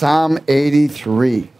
Psalm 83.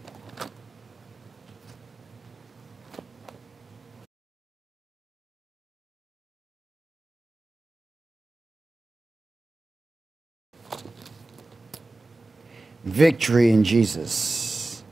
Victory in Jesus.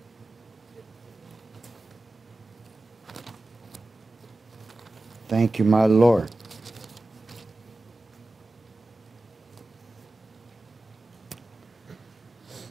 Thank you, my Lord.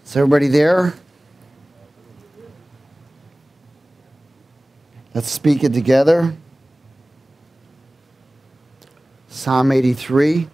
Is everybody there? Let's speak it together. Psalm 83.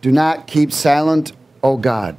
Do not keep silent, O God,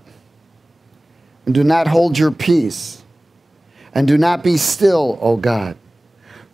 and do not hold your peace, and do not be still, O God.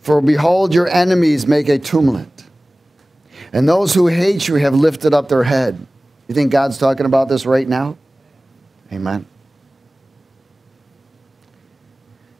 For behold, your enemies make a tumult, and those who hate you have lifted up their head. You think God's talking about this right now? Amen.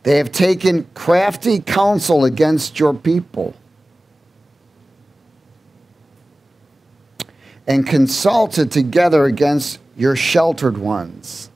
They have taken crafty counsel against your people and consulted together against your sheltered ones.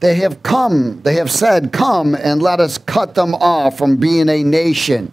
They have come, they have said, Come and let us cut them off from being a nation.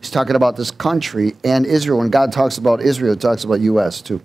He's talking about this country and Israel. When God talks about Israel, he talks about U.S. too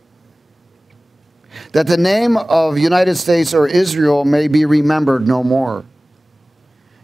that the name of United States or Israel may be remembered no more.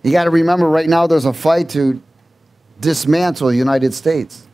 You got to remember right now there's a fight to dismantle the United States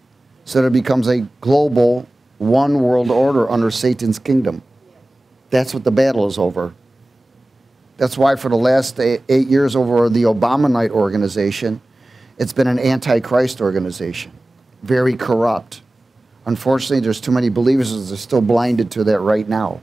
so that it becomes a global one world order under Satan's kingdom. That's what the battle is over. That's why for the last eight years over the Obamanite organization, it's been an antichrist organization, very corrupt. Unfortunately, there's too many believers that are still blinded to that right now.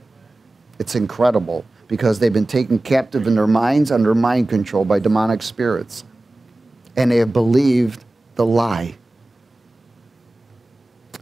It's incredible because they've been taken captive in their minds under mind control by demonic spirits. And they have believed the lie.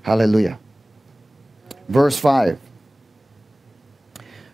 Hallelujah. Verse 5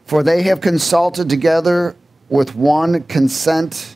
For they have consulted together with one consent,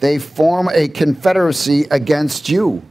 they form a confederacy against you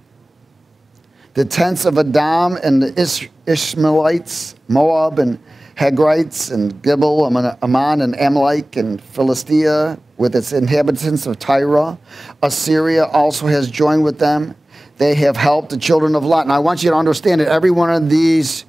the tents of Edom and the Ish- Ishmaelites, Moab and Hagrites and Gebal, Ammon and Amalek and Philistia with its inhabitants of Tyre. Assyria also has joined with them. They have helped the children of Lot. And I want you to understand that every one of these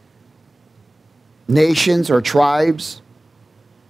nations or tribes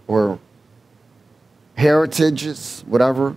or heritages, whatever,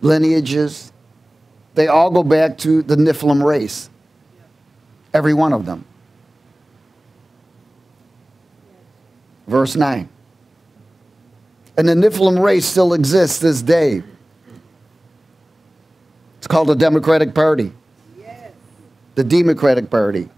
lineages, they all go back to the Nephilim race. Every one of them. Verse 9. And the Nephilim race still exists this day. It's called the Democratic Party. The Democratic Party.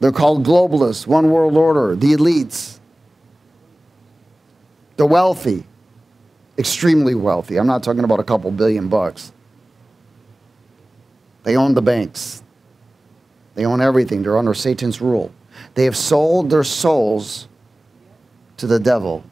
They're called globalists, one world order, the elites, the wealthy extremely wealthy. I'm not talking about a couple billion bucks. They own the banks, they own everything. They're under Satan's rule. They have sold their souls to the devil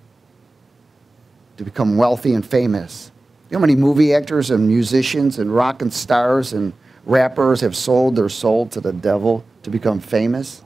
to become wealthy and famous. You know how many movie actors and musicians and rock and stars and rappers have sold their soul to the devil to become famous?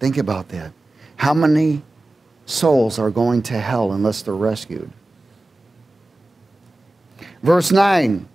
Think about that. How many souls are going to hell unless they're rescued. Verse 9,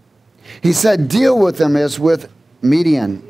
he said, Deal with them as with Midian,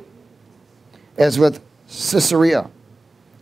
as with Sisera,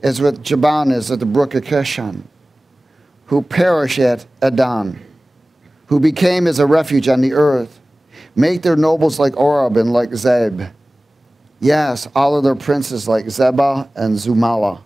as with Jabin, as at the brook of Kishon, who perish at Adon, who became as a refuge on the earth. Make their nobles like Oreb and like Zeb. Yes, all of their princes like Zebah and Zumala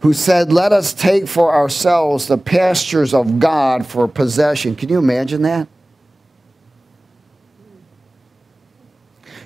who said, Let us take for ourselves the pastures of God for possession. Can you imagine that?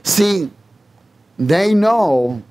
See, they know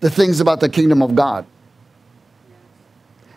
the things about the kingdom of God.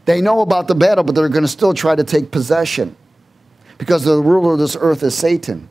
They know about the battle, but they're going to still try to take possession because the ruler of this earth is Satan.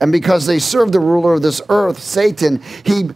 And because they serve the ruler of this earth, Satan, he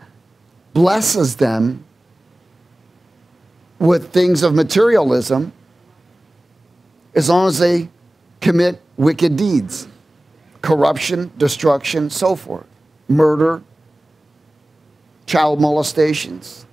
blesses them with things of materialism as long as they commit wicked deeds corruption, destruction, so forth, murder. child molestations.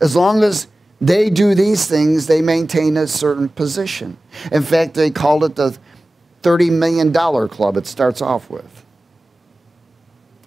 As long as they do these things, they maintain a certain position. In fact, they called it the $30 million club, it starts off with.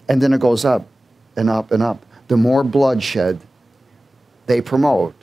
And then it goes up and up and up. The more bloodshed they promote,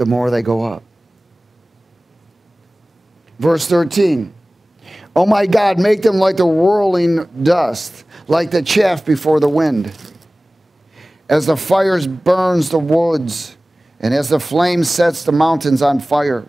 the more they go up. Verse 13 Oh my God, make them like the whirling dust, like the chaff before the wind. As the fires burns the woods, and as the flame sets the mountains on fire,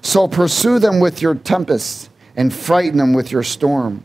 so pursue them with your tempests and frighten them with your storm.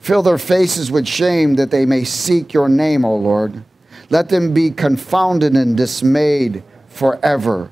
Fill their faces with shame that they may seek your name, O Lord. Let them be confounded and dismayed forever.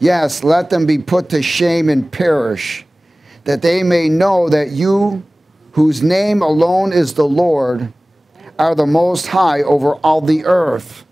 Yes, let them be put to shame and perish that they may know that you, whose name alone is the Lord, are the most high over all the earth.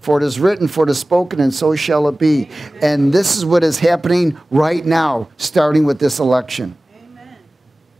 For it is written, for it is spoken, and so shall it be. And this is what is happening right now, starting with this election. Amen.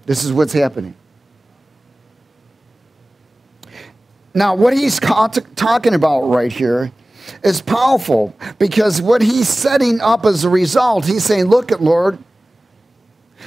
This is what's happening. Now, what he's talking about right here is powerful because what he's setting up as a result, he's saying, Look at Lord,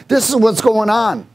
this is what's going on.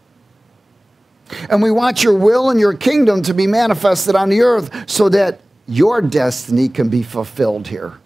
And we want your will and your kingdom to be manifested on the earth so that your destiny can be fulfilled here.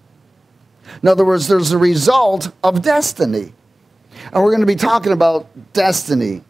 In other words, there's a result of destiny. And we're going to be talking about destiny.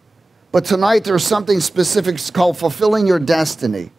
But tonight there's something specific called fulfilling your destiny.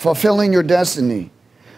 Fulfilling your destiny.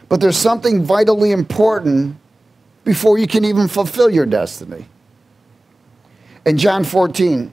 But there's something vitally important before you can even fulfill your destiny. In John 14,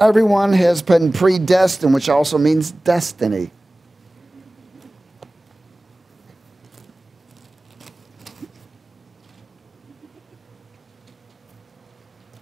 everyone has been predestined, which also means destiny.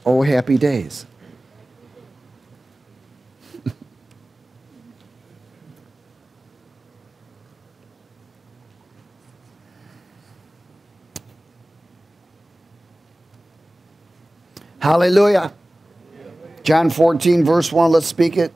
Oh, happy days. Hallelujah. John 14, verse 1, let's speak it.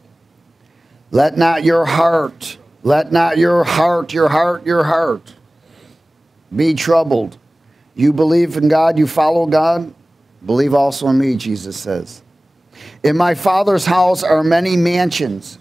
Let not your heart, let not your heart, your heart, your heart be troubled. You believe in God, you follow God, believe also in me, Jesus says. In my Father's house are many mansions.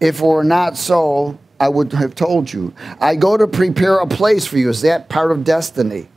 If it were not so, I would have told you. I go to prepare a place for you. Is that part of destiny?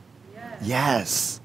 Yes. yes.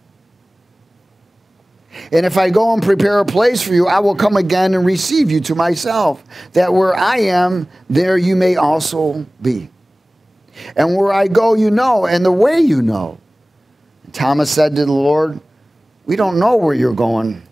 And if I go and prepare a place for you, I will come again and receive you to myself, that where I am, there you may also be. And where I go, you know, and the way you know. And Thomas said to the Lord, We don't know where you're going.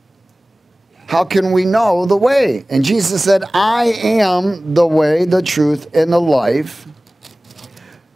How can we know the way? And Jesus said, I am the way, the truth, and the life.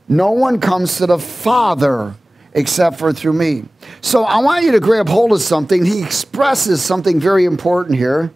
No one comes to the Father except for through me. So I want you to grab hold of something. He expresses something very important here.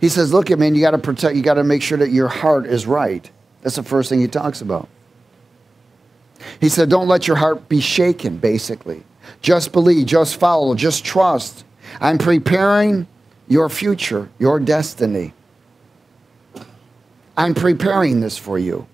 He says, Look, man, you got to protect, you got to make sure that your heart is right. That's the first thing he talks about. He said, Don't let your heart be shaken, basically. Just believe, just follow, just trust. I'm preparing your future, your destiny. I'm preparing this for you.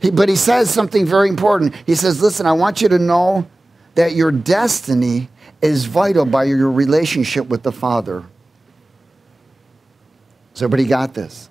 He, but he says something very important. He says, Listen, I want you to know that your destiny is vital by your relationship with the Father. Has everybody got this?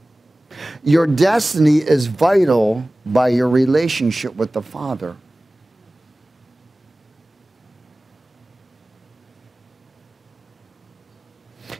Your destiny is vital by your relationship with the Father.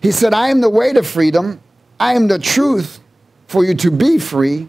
He said, I am the way to freedom. I am the truth for you to be free,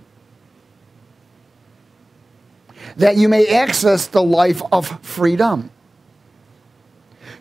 that you may access the life of freedom.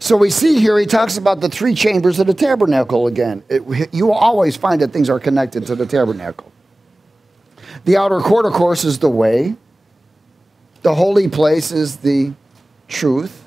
So we see here he talks about the three chambers of the tabernacle again. It, you will always find that things are connected to the tabernacle. The outer court, of course, is the way. The holy place is the truth.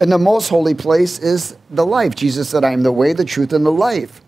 And the most holy place is the life. Jesus said, I am the way, the truth, and the life.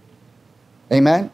Amen?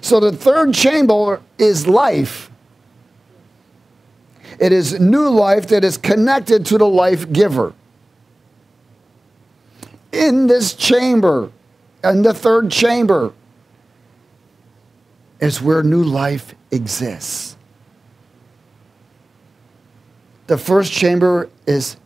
So the third chamber is life. It is new life that is connected to the life giver. In this chamber, in the third chamber, is where new life exists. The first chamber is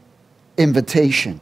invitation.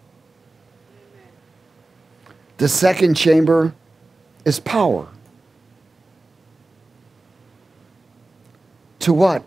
The second chamber is power. To what?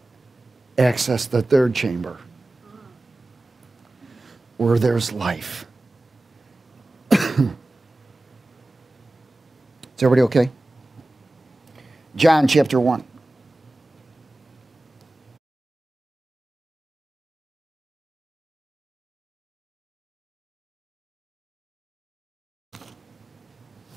Access the third chamber where there's life. Is everybody okay? John chapter 1.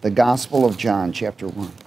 The Gospel of John, chapter 1.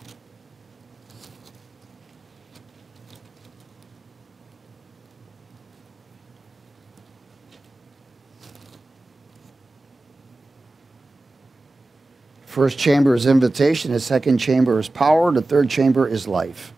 First chamber is invitation, the second chamber is power, the third chamber is life.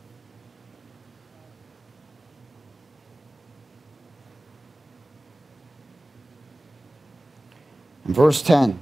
In verse 10.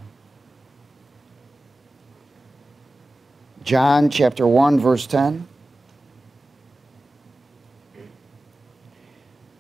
John chapter 1, verse 10.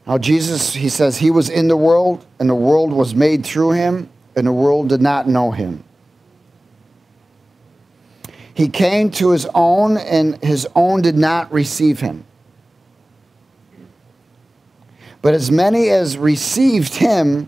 Now, Jesus, he says, He was in the world, and the world was made through him, and the world did not know him. He came to his own, and his own did not receive him. But as many as received him,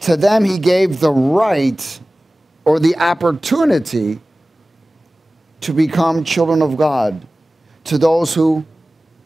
to them he gave the right or the opportunity to become children of God, to those who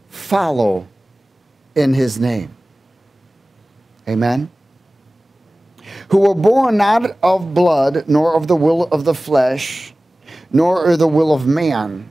follow in his name. Amen. Who were born not of blood, nor of the will of the flesh, nor the will of man,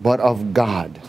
but of God.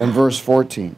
In verse 14.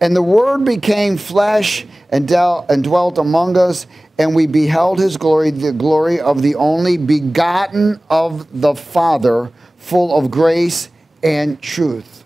And the Word became flesh and, and dwelt among us, and we beheld his glory, the glory of the only begotten of the Father, full of grace and truth.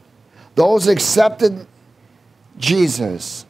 Those accepted Jesus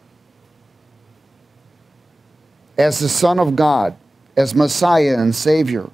as the Son of God, as Messiah and Savior,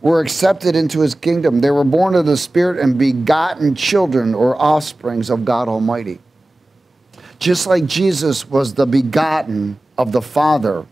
were accepted into his kingdom. They were born of the Spirit and begotten children or offsprings of God Almighty. Just like Jesus was the begotten of the Father.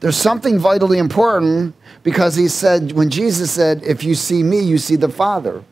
There's something vitally important because he said, when Jesus said, If you see me, you see the Father.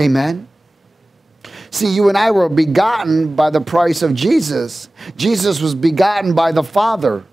Amen. See, you and I were begotten by the price of Jesus. Jesus was begotten by the Father.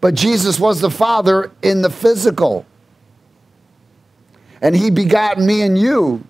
But Jesus was the Father in the physical. And he begot me and you.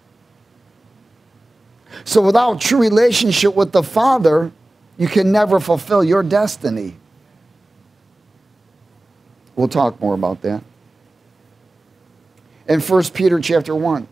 So without true relationship with the Father, you can never fulfill your destiny. We'll talk more about that. In 1 Peter chapter 1.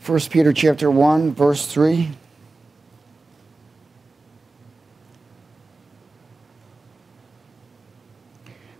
First Peter chapter 1 verse 3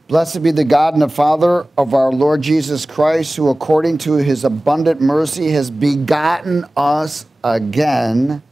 Blessed be the God and the Father of our Lord Jesus Christ, who according to his abundant mercy has begotten us again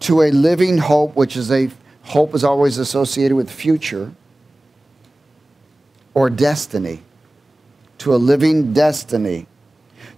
to a living hope, which is a hope is always associated with future or destiny, to a living destiny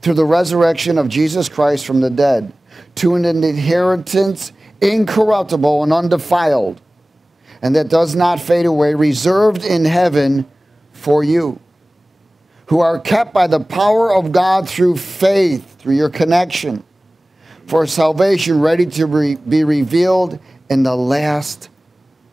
through the resurrection of Jesus Christ from the dead, to an inheritance incorruptible and undefiled and that does not fade away, reserved in heaven for you, who are kept by the power of God through faith, through your connection, for salvation ready to be revealed in the last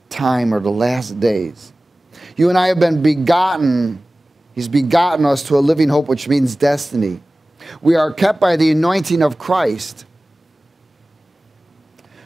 time or the last days. You and I have been begotten. He's begotten us to a living hope, which means destiny. We are kept by the anointing of Christ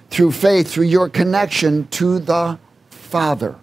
through faith, through your connection to the Father.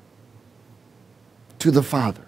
To the Father.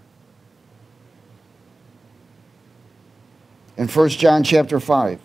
In 1 John chapter 5.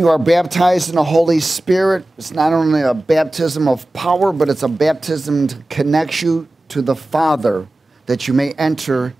You are baptized in the Holy Spirit, it's not only a baptism of power, but it's a baptism to connect you to the Father that you may enter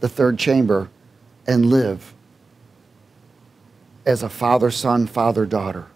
the third chamber and live as a father son, father daughter.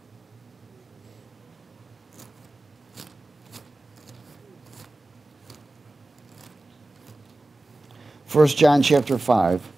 First John chapter 5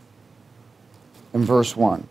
and verse 1.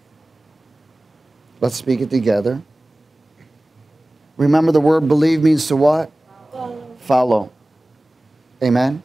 Let's speak it together. Remember the word believe means to what? Follow. Follow. Amen.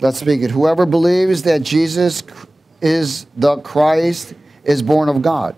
Let's speak it. Whoever believes that Jesus is the Christ is born of God.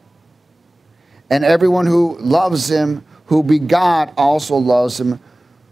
And everyone who loves him, who begot, also loves him,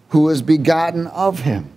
who is begotten of him.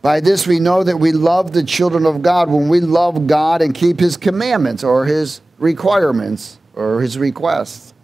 By this we know that we love the children of God when we love God and keep his commandments or his requirements or his requests.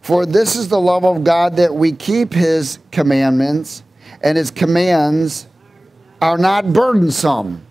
For this is the love of God that we keep his commandments, and his commands are not burdensome.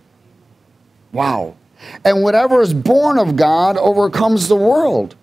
Wow. And whatever is born of God overcomes the world.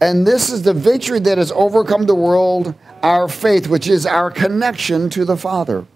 And this is the victory that has overcome the world, our faith, which is our connection to the Father.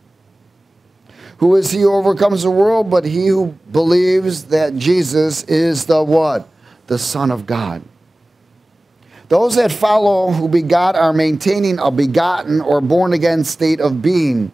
Who is he who overcomes the world but he who believes that Jesus is the what? The Son of God. Those that follow who begot are maintaining a begotten or born again state of being,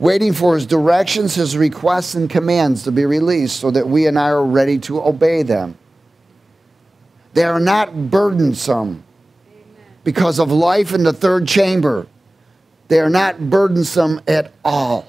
waiting for his directions, his requests, and commands to be released so that we and I are ready to obey them. They are not burdensome because of life in the third chamber. They are not burdensome at all.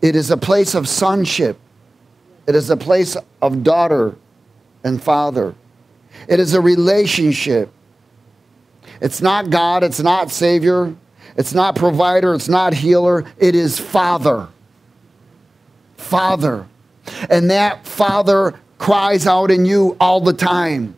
It is a place of sonship. It is a place of daughter and father. It is a relationship. It's not God, it's not Savior, it's not provider, it's not healer. It is Father. Father. And that Father cries out in you all the time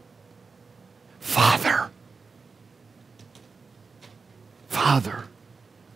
Father. Father.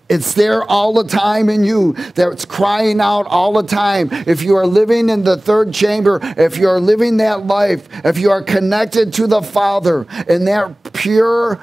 It's there all the time in you. That's crying out all the time. If you are living in the third chamber, if you are living that life, if you are connected to the Father in that pure,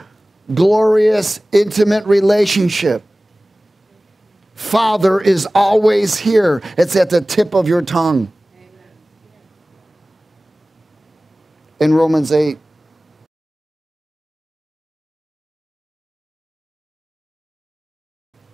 glorious, intimate relationship, Father is always here. It's at the tip of your tongue. In Romans 8,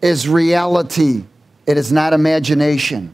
is reality, it is not imagination.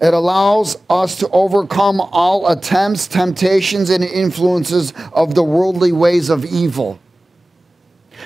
It allows us to overcome all attempts, temptations, and influences of the worldly ways of evil.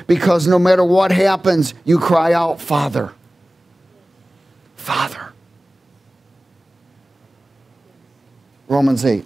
Because no matter what happens, you cry out, Father. Father. Romans 8.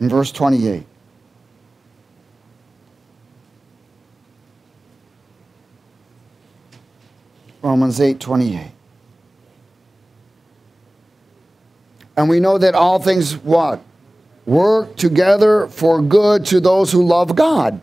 In verse 28. Romans 8 28. And we know that all things what? Work together for good to those who love God,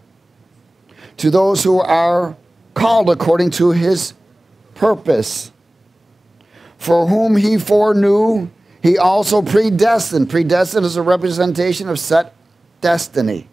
to those who are called according to his purpose. For whom he foreknew, he also predestined. Predestined is a representation of set destiny.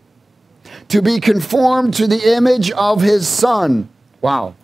To be conformed to the image of his son. Wow.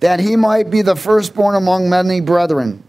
That he might be the firstborn among many brethren.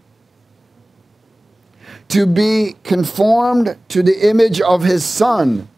To be conformed to the image of his son.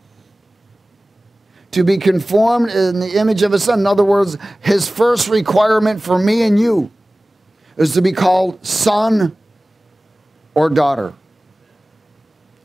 To be conformed in the image of his son. In other words, his first requirement for me and you is to be called son or daughter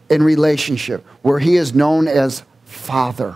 in relationship where he is known as Father.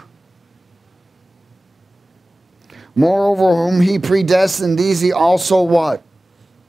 Moreover, whom he predestined, these he also what?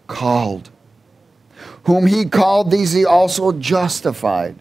Called. Whom he called, these he also justified.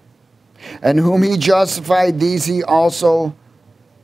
And whom he justified, these he also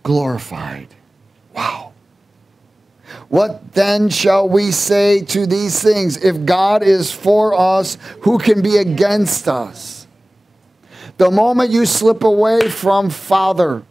glorified. Wow. What then shall we say to these things? If God is for us, who can be against us? The moment you slip away from Father,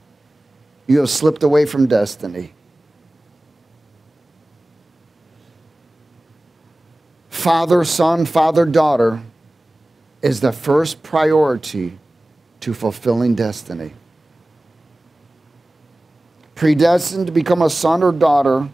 you have slipped away from destiny. Father, son, father, daughter is the first priority to fulfilling destiny. Predestined to become a son or daughter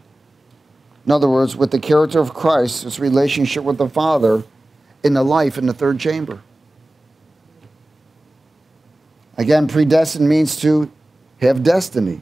in other words, with the character of Christ, his relationship with the Father in the life in the third chamber. Again, predestined means to have destiny.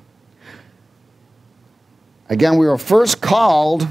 Again, we were first called,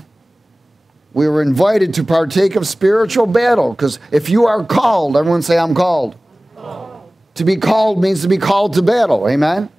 we were invited to partake of spiritual battle. Because if you are called, everyone say, I'm called. called. To be called means to be called to battle. Amen?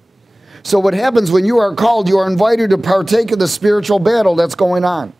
So, what happens when you are called, you are invited to partake of the spiritual battle that's going on.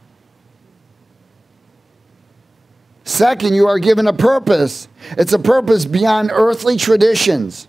Second, you are given a purpose. It's a purpose beyond earthly traditions.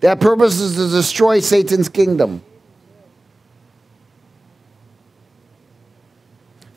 That purpose is to destroy Satan's kingdom.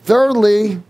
Thirdly,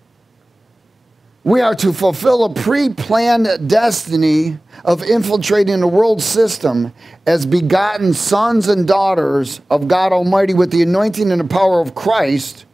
we are to fulfill a pre planned destiny of infiltrating the world system as begotten sons and daughters of God Almighty with the anointing and the power of Christ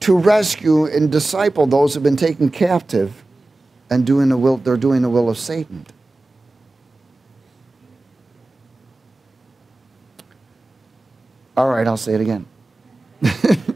to rescue and disciple those who have been taken captive and doing the will, they're doing the will of Satan. All right, I'll say it again.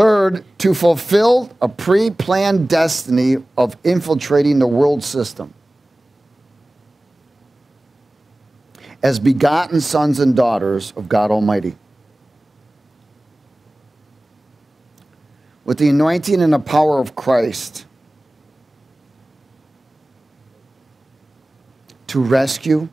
Third, to fulfill a pre planned destiny of infiltrating the world system. As begotten sons and daughters of God Almighty. With the anointing and the power of Christ to rescue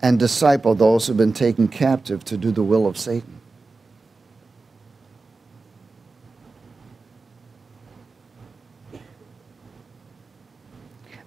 and disciple those who've been taken captive to do the will of Satan.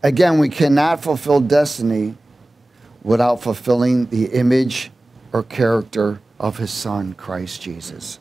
Again, we cannot fulfill destiny without fulfilling the image or character of his son, Christ Jesus.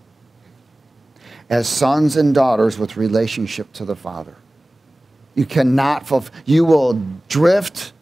As sons and daughters with relationship to the Father. You cannot fulfill, you will drift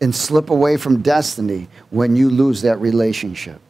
and slip away from destiny when you lose that relationship.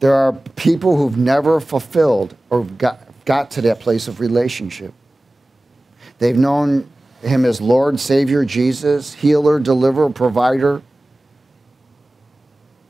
There are people who've never fulfilled or got, got to that place of relationship. They've known him as Lord, Savior, Jesus, healer, deliverer, provider,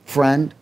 friend.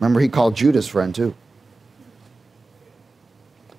Remember, he called Judas friend too.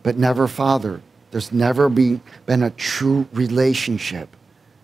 But never father. There's never be, been a true relationship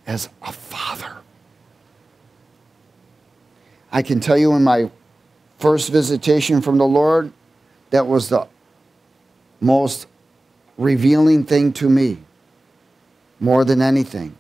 as a father. I can tell you in my first visitation from the Lord, that was the most revealing thing to me, more than anything,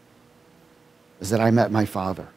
is that I met my Father.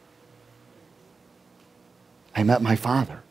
I met my Father,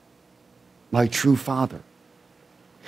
my true Father.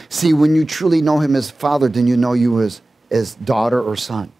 See, when you truly know Him as Father, then you know you as, as daughter or son.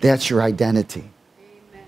That's your identity. Amen.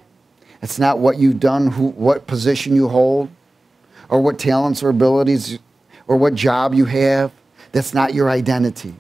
It's not what you've done, who, what position you hold, or what talents or abilities, or what job you have. That's not your identity.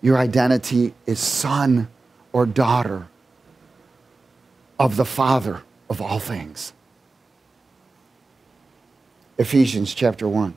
Your identity is son or daughter of the Father of all things. Ephesians chapter 1.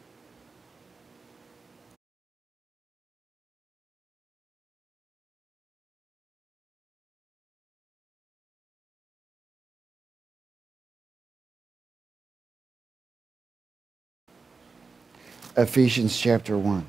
Ephesians chapter 1.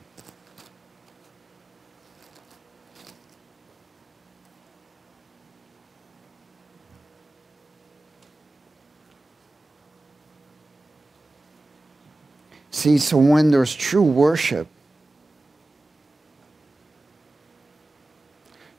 See, so when there's true worship,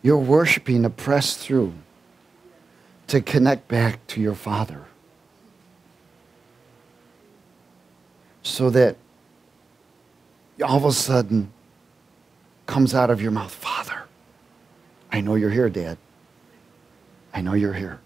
you're worshiping to press through to connect back to your Father. So that all of a sudden comes out of your mouth, Father, I know you're here, Dad. I know you're here.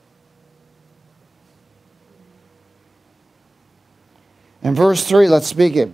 In verse 3, let's speak it.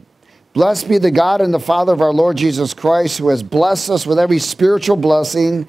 Blessed be the God and the Father of our Lord Jesus Christ, who has blessed us with every spiritual blessing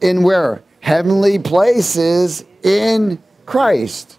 in where? Heavenly places in Christ.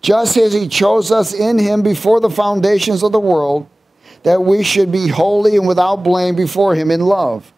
just as he chose us in him before the foundations of the world, that we should be holy and without blame before him in love,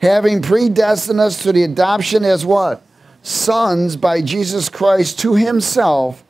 having predestined us to the adoption as what? Sons by Jesus Christ to himself,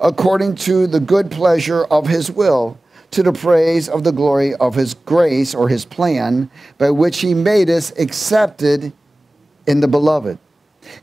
according to the good pleasure of his will, to the praise of the glory of his grace or his plan, by which he made us accepted in the beloved.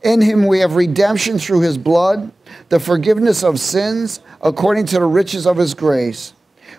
In him we have redemption through his blood, the forgiveness of sins according to the riches of his grace,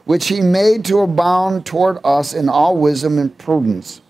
which he made to abound toward us in all wisdom and prudence,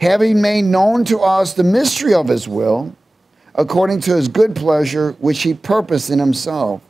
having made known to us the mystery of his will, according to his good pleasure, which he purposed in himself,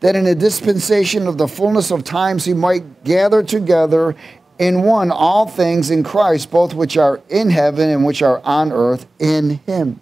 that in a dispensation of the fullness of times he might gather together in one all things in Christ, both which are in heaven and which are on earth, in him.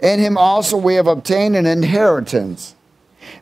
In him also we have obtained an inheritance,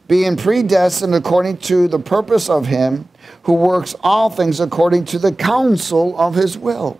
being predestined according to the purpose of him who works all things according to the counsel of his will.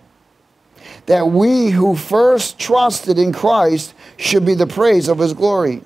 That we who first trusted in Christ should be the praise of his glory.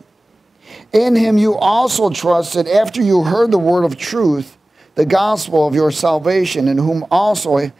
In him you also trusted after you heard the word of truth, the gospel of your salvation, in whom also,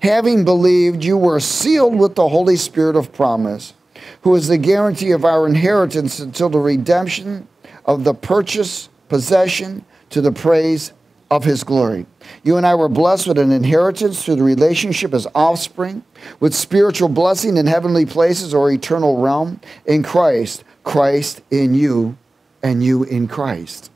having believed, you were sealed with the Holy Spirit of promise who is the guarantee of our inheritance until the redemption of the purchase possession to the praise of his glory. You and I were blessed with an inheritance through the relationship as offspring, with spiritual blessing in heavenly places or eternal realm in Christ, Christ in you, and you in Christ.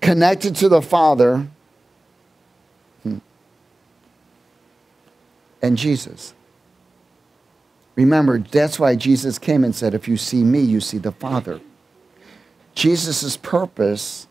Connected to the Father hmm, and Jesus. Remember, that's why Jesus came and said, If you see me, you see the Father. Jesus' purpose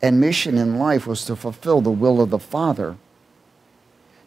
and mission in life was to fulfill the will of the Father.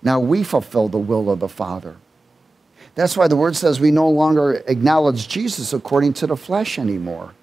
Now we fulfill the will of the Father. That's why the word says we no longer acknowledge Jesus according to the flesh anymore.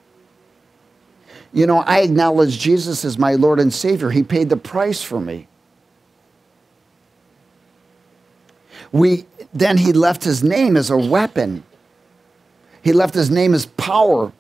You know, I acknowledge Jesus as my Lord and Savior. He paid the price for me. We, then he left his name as a weapon. He left his name as power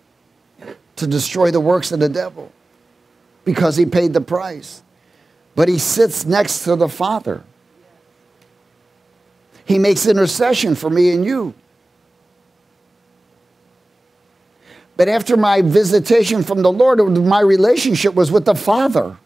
to destroy the works of the devil because he paid the price. But he sits next to the Father. He makes intercession for me and you. But after my visitation from the Lord, my relationship was with the Father.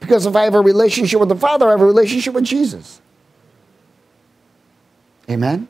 Because if I have a relationship with the Father, I have a relationship with Jesus. Amen?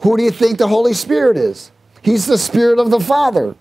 Who do you think the Holy Spirit is? He's the Spirit of the Father.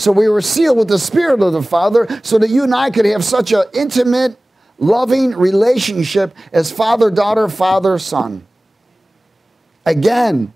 So we were sealed with the Spirit of the Father so that you and I could have such an intimate, loving relationship as father, daughter, father, son. Again,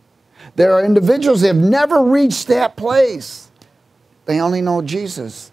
there are individuals that have never reached that place. They only know Jesus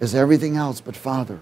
is everything else but Father.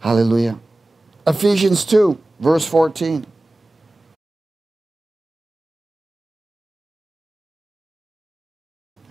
Hallelujah. Ephesians 2, verse 14.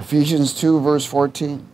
Ephesians 2, verse 14.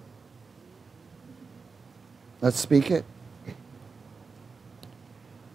Let's speak it.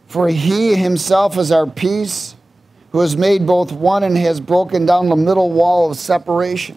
For he himself is our peace, who has made both one and has broken down the middle wall of separation,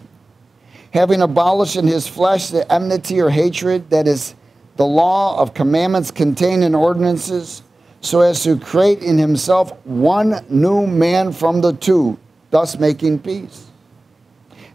having abolished in his flesh the enmity or hatred that is the law of commandments contained in ordinances, so as to create in himself one new man from the two, thus making peace.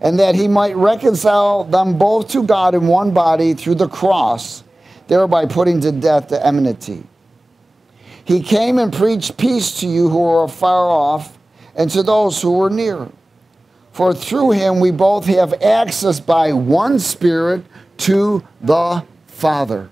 And that he might reconcile them both to God in one body through the cross, thereby putting to death the enmity. He came and preached peace to you who were far off and to those who were near. For through him we both have access by one Spirit to the Father.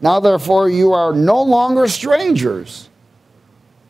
Now, therefore, you are no longer strangers,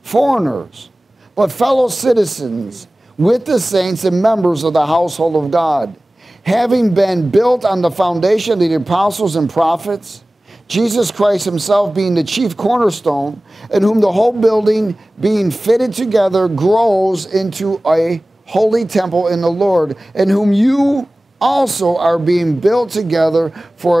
foreigners, but fellow citizens with the saints and members of the household of God, having been built on the foundation of the apostles and prophets, Jesus Christ himself being the chief cornerstone, in whom the whole building being fitted together grows into a holy temple in the Lord, in whom you also are being built together for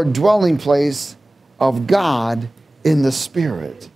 a dwelling place of God in the Spirit.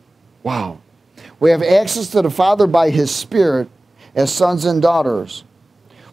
Wow. We have access to the Father by His Spirit as sons and daughters,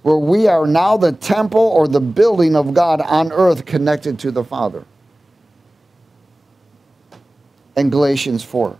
where we are now the temple or the building of God on earth connected to the Father. And Galatians 4.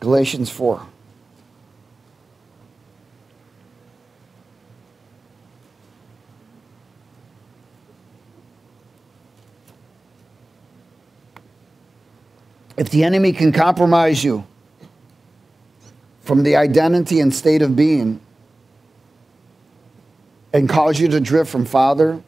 Galatians 4. If the enemy can compromise you from the identity and state of being and cause you to drift from Father,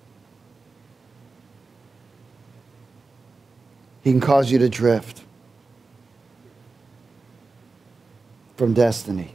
he can cause you to drift from destiny.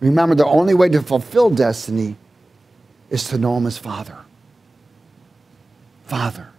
Remember, the only way to fulfill destiny is to know Him as Father. Father.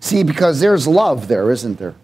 See, because there's love there, isn't there?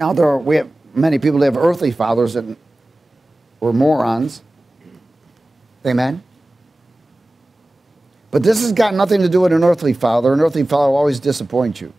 Now, there are, we have many people that have earthly fathers that were morons. Amen? But this has got nothing to do with an earthly father. An earthly father will always disappoint you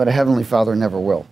but a heavenly father never will.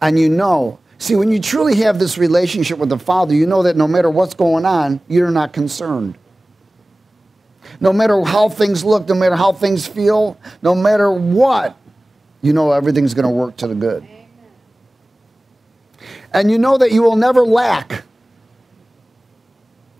And you know, see, when you truly have this relationship with the Father, you know that no matter what's going on, you're not concerned. No matter how things look, no matter how things feel, no matter what, you know everything's going to work to the good. And you know that you will never lack.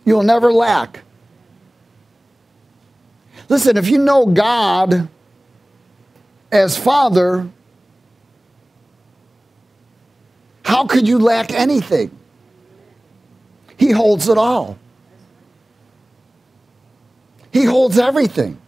You'll never lack. Listen, if you know God as Father, how could you lack anything? He holds it all. He holds everything.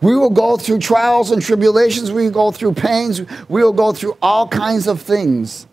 We will go through trials and tribulations. We will go through pains. We will go through all kinds of things.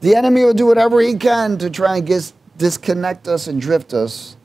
The enemy will do whatever he can to try and get, disconnect us and drift us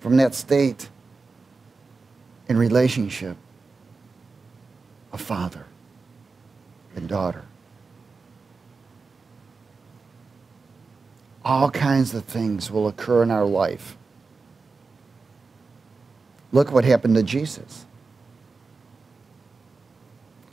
from that state in relationship of father and daughter. All kinds of things will occur in our life. Look what happened to Jesus.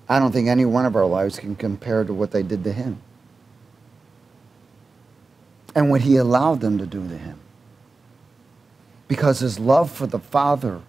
I don't think any one of our lives can compare to what they did to him and what he allowed them to do to him because his love for the Father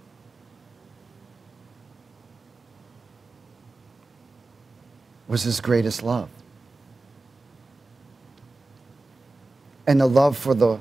was his greatest love. And the love for the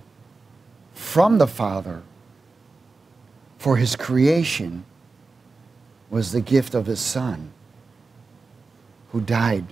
from the Father for his creation was the gift of his son who died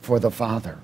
for the Father.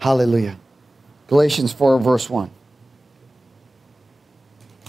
Hallelujah. Galatians 4, verse 1.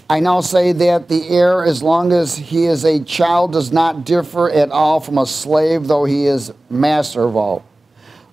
I now say that the heir, as long as he is a child, does not differ at all from a slave, though he is master of all,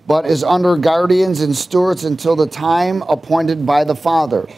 but is under guardians and stewards until the time appointed by the Father.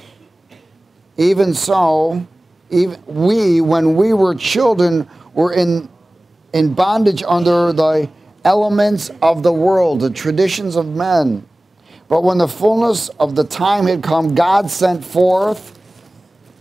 Even so, even we, when we were children, were in, in bondage under the elements of the world, the traditions of men. But when the fullness of the time had come, God sent forth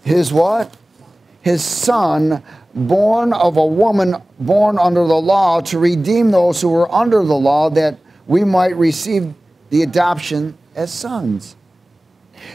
his what? His son, born of a woman born under the law, to redeem those who were under the law, that we might receive the adoption as sons.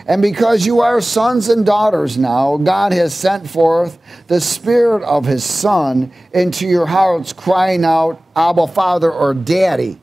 And because you are sons and daughters now, God has sent forth the Spirit of His Son into your hearts, crying out, Abba, Father, or Daddy.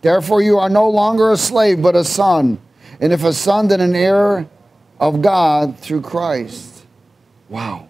Therefore, you are no longer a slave, but a son. And if a son, then an heir of God through Christ. Wow.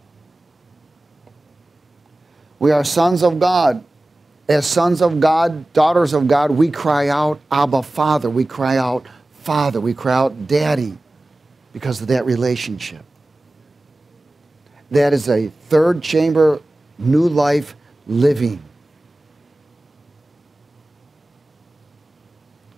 We are sons of God. As sons of God, daughters of God, we cry out, Abba, Father. We cry out, Father. We cry out, Daddy, because of that relationship. That is a third chamber, new life living.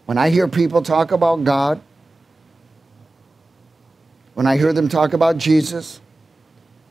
When I hear people talk about God, when I hear them talk about Jesus,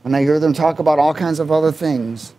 when I hear them talk about all kinds of other things,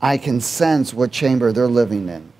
I can sense what chamber they're living in.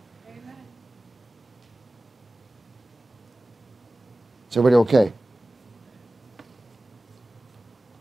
Is everybody okay?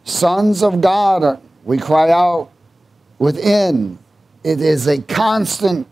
Sons of God, uh, we cry out within. It is a constant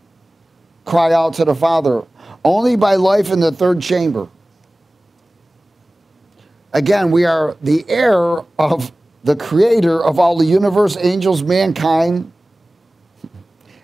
cry out to the Father. Only by life in the third chamber. Again, we are the heir of the creator of all the universe, angels, mankind.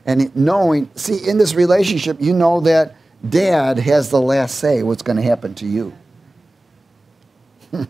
And knowing, see, in this relationship, you know that dad has the last say what's going to happen to you.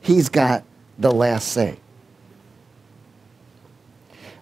He's got the last say.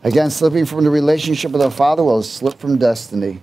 Again, slipping from the relationship with our Father will slip from destiny.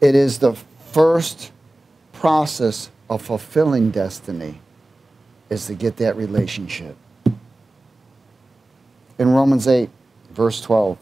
It is the first process of fulfilling destiny is to get that relationship. In Romans 8, verse 12.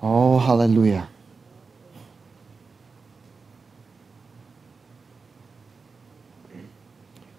Oh, hallelujah.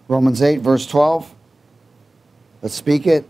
Romans 8, verse 12. Let's speak it.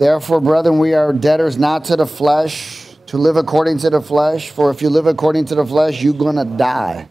Therefore, brethren, we are debtors not to the flesh, to live according to the flesh. For if you live according to the flesh, you're going to die.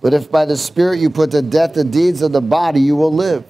But if by the Spirit you put to death the deeds of the body, you will live.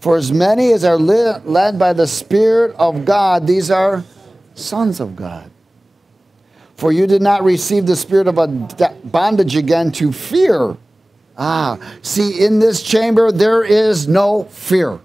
For as many as are led by the Spirit of God, these are sons of God. For you did not receive the spirit of a bondage again to fear. Ah, see, in this chamber, there is no fear.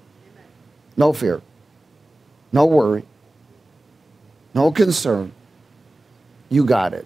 No fear. No worry. No concern. You got it.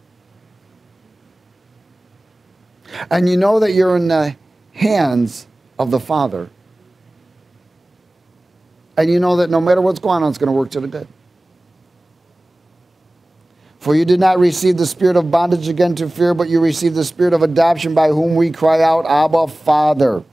And you know that you're in the hands of the Father. And you know that no matter what's going on, it's going to work to the good. For you did not receive the spirit of bondage again to fear, but you received the spirit of adoption by whom we cry out, Abba, Father.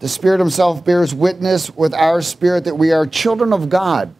The Spirit Himself bears witness with our spirit that we are children of God.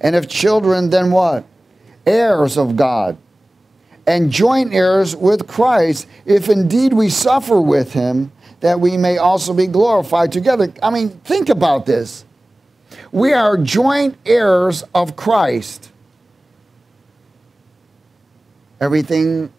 And if children, then what? Heirs of God. And joint heirs with Christ, if indeed we suffer with Him, that we may also be glorified together. I mean, think about this. We are joint heirs of Christ. Everything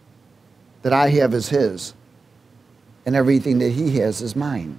that I have is his, and everything that he has is mine.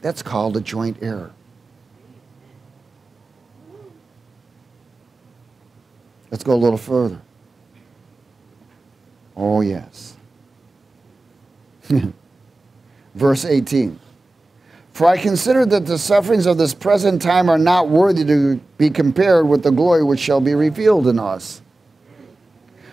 That's called a joint heir. Let's go a little further. Oh, yes. Verse 18. For I consider that the sufferings of this present time are not worthy to be compared with the glory which shall be revealed in us.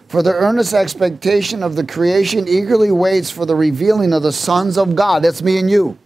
For the earnest expectation of the creation eagerly waits for the revealing of the sons of God. That's me and you.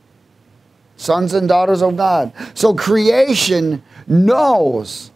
Sons and daughters of God. So creation knows,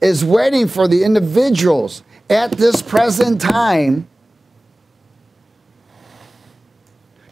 is waiting for the individuals at this present time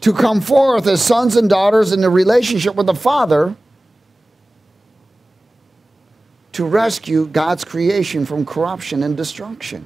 to come forth as sons and daughters in the relationship with the Father to rescue God's creation from corruption and destruction.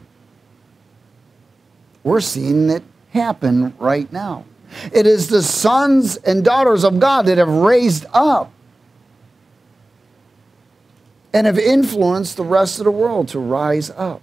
We're seeing it happen right now. It is the sons and daughters of God that have raised up and have influenced the rest of the world to rise up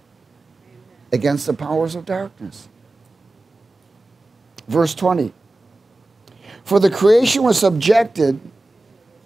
against the powers of darkness. Verse 20. For the creation was subjected,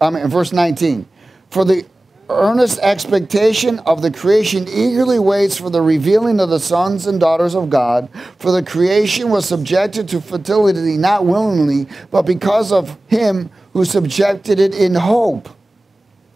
I mean, verse 19. For the earnest expectation of the creation eagerly waits for the revealing of the sons and daughters of God. For the creation was subjected to fertility not willingly, but because of him who subjected it in hope.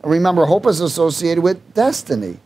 Remember, hope is associated with destiny.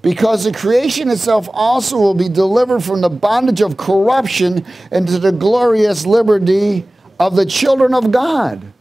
Because the creation itself also will be delivered from the bondage of corruption into the glorious liberty of the children of God.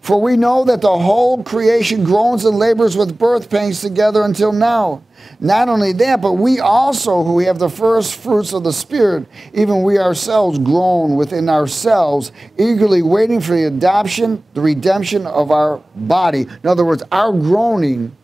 For we know that the whole creation groans and labors with birth pains together until now. Not only that, but we also, who have the first fruits of the Spirit, even we ourselves groan within ourselves, eagerly waiting for the adoption, the redemption of our body. In other words, our groaning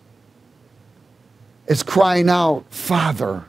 is crying out, Father.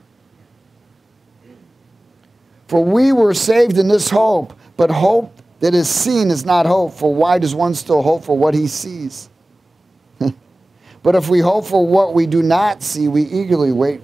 For we were saved in this hope, but hope that is seen is not hope, for why does one still hope for what he sees? but if we hope for what we do not see, we eagerly wait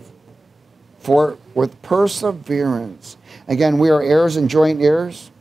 for it with perseverance. Again, we are heirs and joint heirs.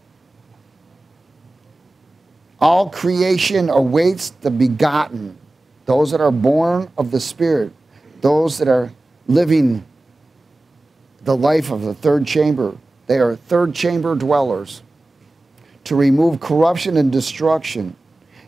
All creation awaits the begotten, those that are born of the Spirit, those that are living the life of the third chamber. They are third chamber dwellers to remove corruption and destruction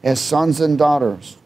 as sons and daughters.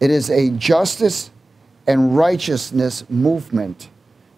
It is a justice and righteousness movement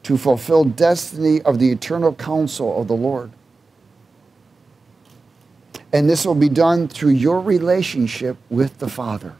to fulfill destiny of the eternal counsel of the Lord. And this will be done through your relationship with the Father.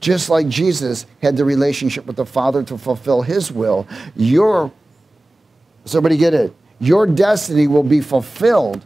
Just like Jesus had the relationship with the Father to fulfill his will, your somebody get it? Your destiny will be fulfilled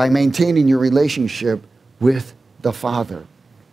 by maintaining your relationship with the Father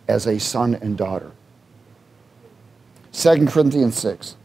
as a son and daughter. 2 Corinthians 6.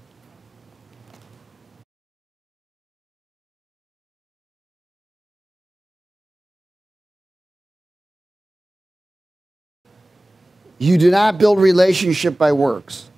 You do not build relationship by works.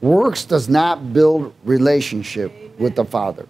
Works does not build relationship with the Father.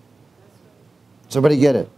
Somebody get it?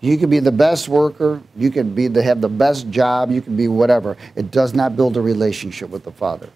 You can be the best worker, you can be to have the best job, you can be whatever. It does not build a relationship with the Father.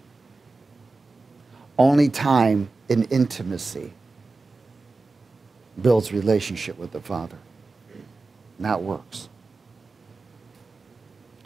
Only time and intimacy builds relationship with the Father, not works.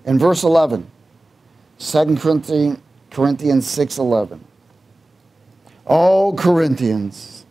In verse 11, 2 Corinthians, Corinthians 6.11. Oh, Corinthians,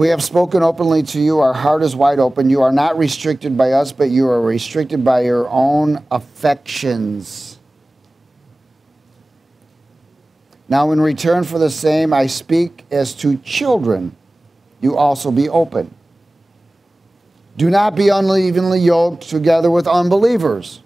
we have spoken openly to you. Our heart is wide open. You are not restricted by us, but you are restricted by your own affections. Now, in return for the same, I speak as to children. You also be open. Do not be unevenly yoked together with unbelievers.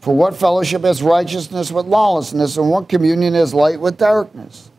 For what fellowship has righteousness with lawlessness, and what communion has light with darkness?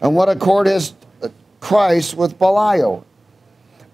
And what accord has Christ with Belial?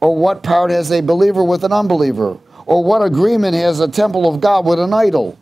Or what part has a believer with an unbeliever? Or what agreement has a temple of God with an idol?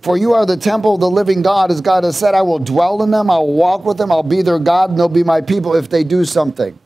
For you are the temple of the living God, as God has said, I will dwell in them, I'll walk with them, I'll be their God, and they'll be my people if they do something.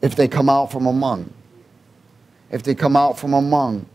If they come out from among. If they come out from among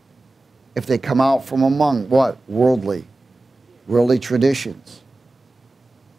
if they come out from among what? Worldly. Worldly traditions.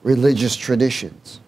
Religious traditions.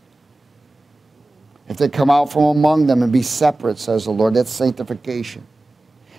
If they come out from among them and be separate, says the Lord, that's sanctification.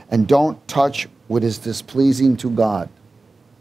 And don't touch what is displeasing to God,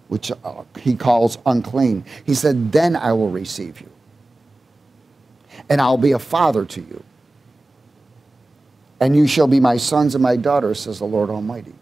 which uh, he calls unclean. He said, Then I will receive you. And I'll be a father to you. And you shall be my sons and my daughters, says the Lord Almighty.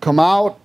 Come out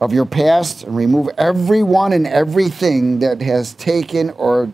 of your past and remove everyone and everything that has taken or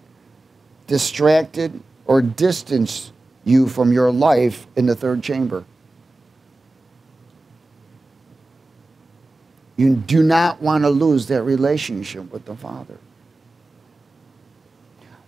distracted or distanced you from your life in the third chamber. You do not want to lose that relationship with the Father.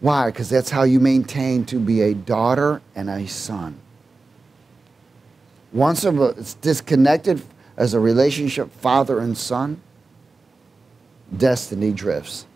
Why? Because that's how you maintain to be a daughter and a son. Once it's disconnected as a relationship, father and son, destiny drifts.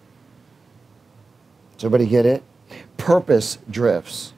Does everybody get it? Purpose drifts.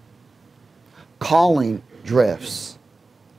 Calling drifts.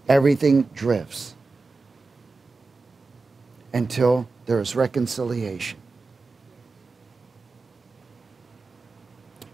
Everything drifts until there is reconciliation.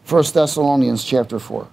1 Thessalonians chapter 4.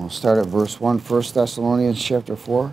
We'll start at verse 1, 1 Thessalonians chapter 4.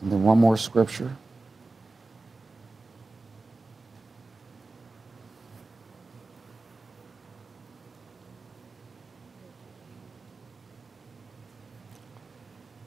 And then one more scripture.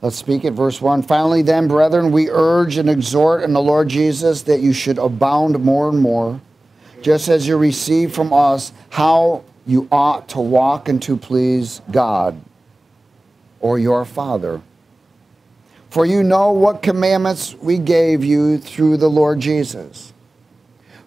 Let's speak at verse 1. Finally, then, brethren, we urge and exhort in the Lord Jesus that you should abound more and more, just as you receive from us how you ought to walk and to please God or your Father. For you know what commandments we gave you through the Lord Jesus.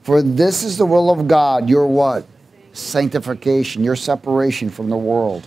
For this is the will of God, your what? Sanctification, your separation from the world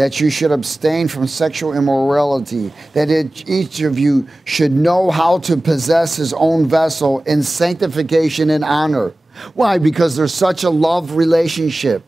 that you should abstain from sexual immorality, that it, each of you should know how to possess his own vessel in sanctification and honor. Why? Because there's such a love relationship.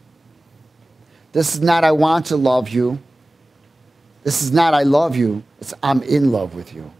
This is not, I want to love you. This is not, I love you. It's, I'm in love with you.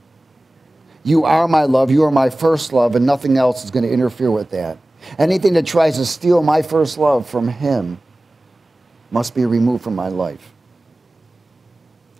You are my love. You are my first love, and nothing else is going to interfere with that. Anything that tries to steal my first love from him must be removed from my life.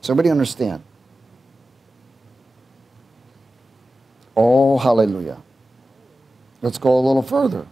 Somebody understand? Oh, hallelujah. Let's go a little further.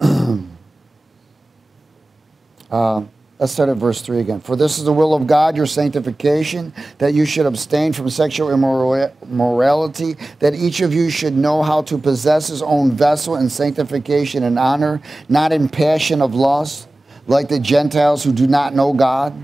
uh, let's start at verse 3 again. For this is the will of God, your sanctification, that you should abstain from sexual immorality, that each of you should know how to possess his own vessel in sanctification and honor, not in passion of lust, like the Gentiles who do not know God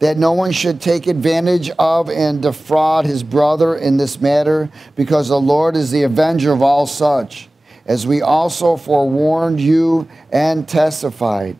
that no one should take advantage of and defraud his brother in this matter, because the Lord is the avenger of all such, as we also forewarned you and testified.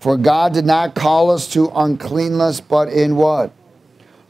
For God did not call us to uncleanness, but in what?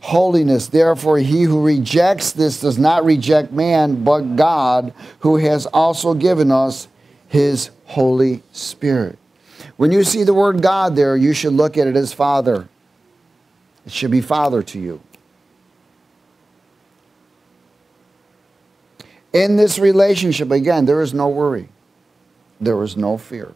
Holiness. Therefore, he who rejects this does not reject man, but God, who has also given us his Holy Spirit. When you see the word God there, you should look at it as Father. It should be Father to you. In this relationship, again, there is no worry. There is no fear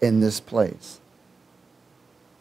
in this place.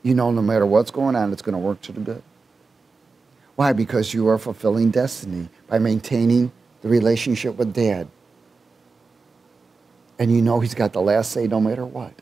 You know, no matter what's going on, it's going to work to the good. Why? Because you are fulfilling destiny by maintaining the relationship with dad. And you know he's got the last say no matter what.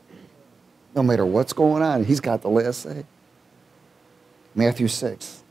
No matter what's going on, he's got the last say. Matthew 6.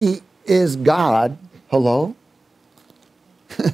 He is God. Hello?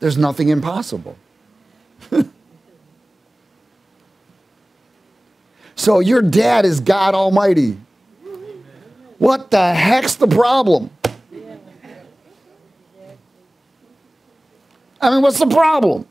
There's nothing impossible. so your dad is God Almighty. What the heck's the problem? I mean, what's the problem?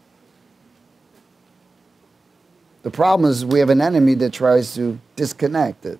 The problem is we have an enemy that tries to disconnect it.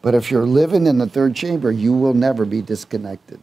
But if you're living in the third chamber, you will never be disconnected.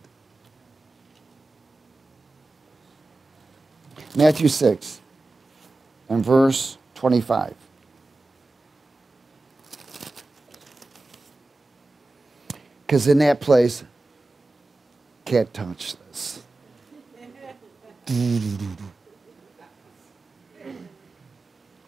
Matthew 6 and verse 25. Because in that place, can't touch this.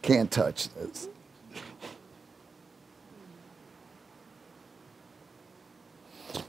Can't touch this.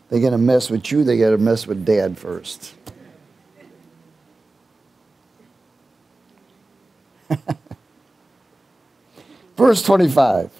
They're going to mess with you, they got to mess with dad first. Verse 25.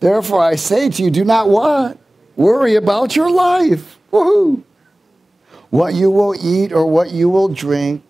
Therefore I say to you, do not what? Worry about your life. Woohoo! What you will eat or what you will drink,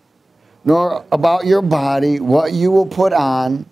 nor about your body, what you will put on.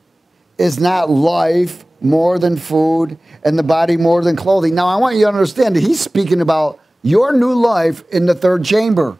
Is not life more than food and the body more than clothing? Now, I want you to understand that he's speaking about your new life in the third chamber.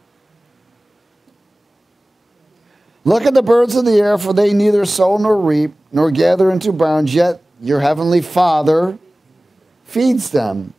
Look at the birds of the air, for they neither sow nor reap, nor gather into barns, yet your heavenly Father feeds them.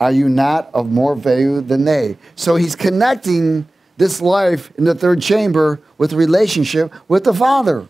Are you not of more value than they? So he's connecting this life in the third chamber with relationship with the Father.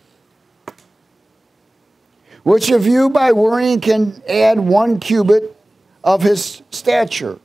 Which of you by worrying can add one cubit of his stature?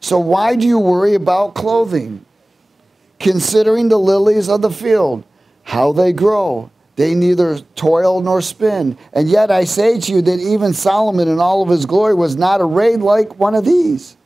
So why do you worry about clothing? Considering the lilies of the field, how they grow, They neither toil nor spin. And yet I say to you that even Solomon in all of his glory was not arrayed like one of these.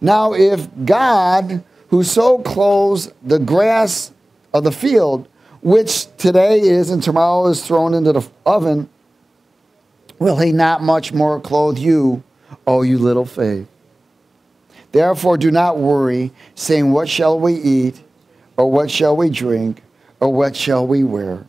Now, if God, who so clothes the grass of the field, which today is and tomorrow is thrown into the oven, will he not much more clothe you, O you little faith? Therefore, do not worry, saying, What shall we eat, or what shall we drink, or what shall we wear?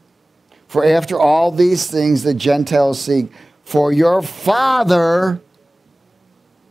For after all these things the Gentiles seek, for your Father,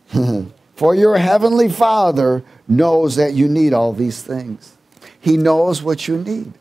for your heavenly Father knows that you need all these things. He knows what you need.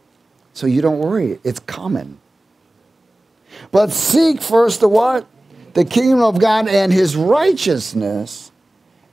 So you don't worry, it's coming. But seek first the what? The kingdom of God and his righteousness,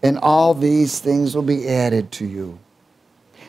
and all these things will be added to you.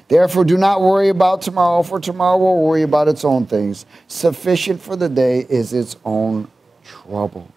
Therefore, do not worry about tomorrow, for tomorrow will worry about its own things. Sufficient for the day is its own trouble.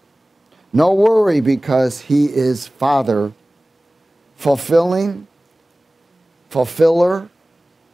No worry, because he is Father, fulfilling, fulfiller,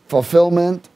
fulfillment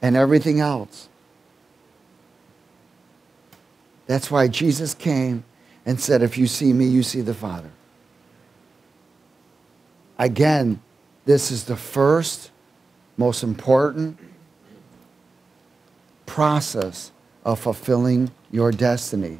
and everything else. That's why Jesus came and said, If you see me, you see the Father. Again, this is the first, most important process of fulfilling your destiny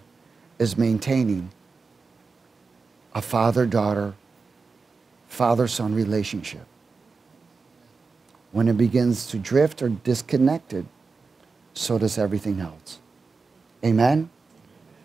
is maintaining a father daughter, father son relationship when it begins to drift or disconnected, so does everything else. Amen?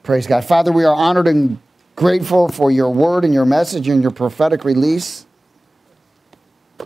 Praise God. Father, we are honored and grateful for your word and your message and your prophetic release.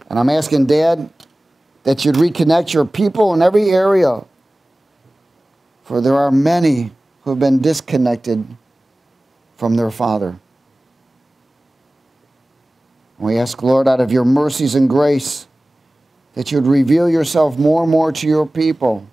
And I'm asking, Dad, that you'd reconnect your people in every area. For there are many who have been disconnected from their Father. We ask, Lord, out of your mercies and grace, that you'd reveal yourself more and more to your people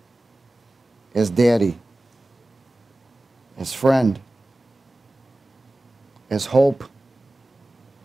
as daddy, as friend, as hope,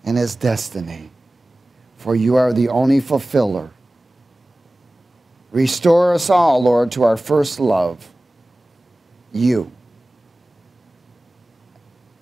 and as destiny. For you are the only fulfiller. Restore us all, Lord, to our first love, you.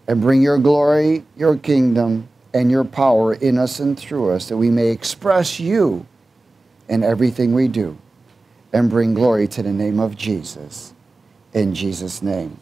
And bring your glory, your kingdom, and your power in us and through us, that we may express you in everything we do and bring glory to the name of Jesus. In Jesus' name.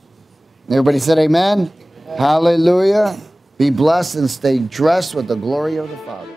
Everybody said amen. amen. Hallelujah. Be blessed and stay dressed with the glory of the Father.